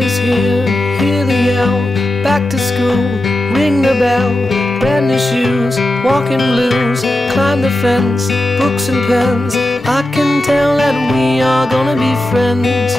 Is here, hear the yell. Back to school, ring the bell. Brand new shoes, walking blues. Climb the fence, books and pens. I can tell that we are gonna be friends.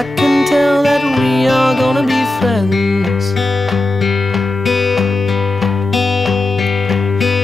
I can tell that we are gonna be friends.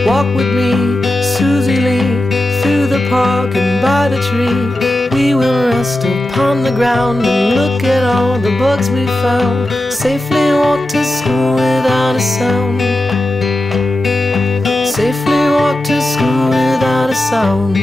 Walk with me upon the ground and look at all the bugs we found. Safely walk to school without a sound. Safely walk to school without a sound.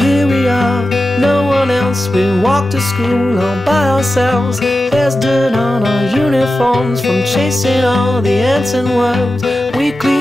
Here we are, no one else. We walk to school all by ourselves. There's dirt on our uniforms from chasing all the ants and worms. We clean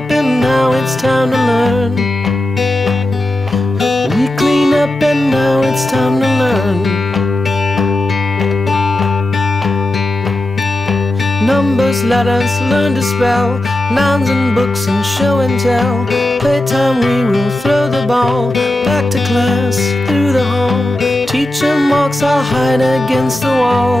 Numbers, letters, learn to spell. Nouns and books and show and tell. Playtime, we will throw the ball. Back to class, through the hall. Teacher marks our hide against the wall.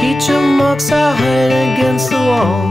Teacher marks our hide against the wall.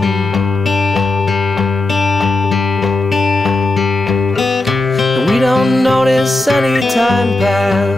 We don't notice any time pass.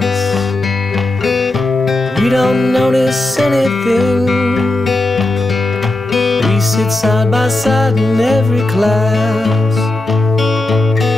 Don't notice anything. We sit side by side in every class.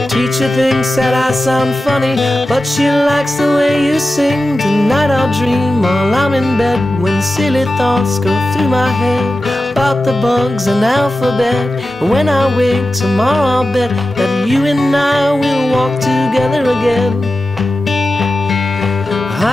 Teacher thinks that I sound funny, but she likes the way you sing. Tonight I'll dream while I'm in bed when silly thoughts go through my head about the bugs and alphabet. When I wake tomorrow, I'll bet that you and I will walk together again.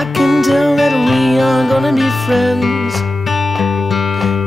I can tell friends.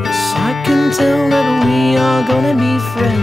Yes, I can tell that we are gonna be friends.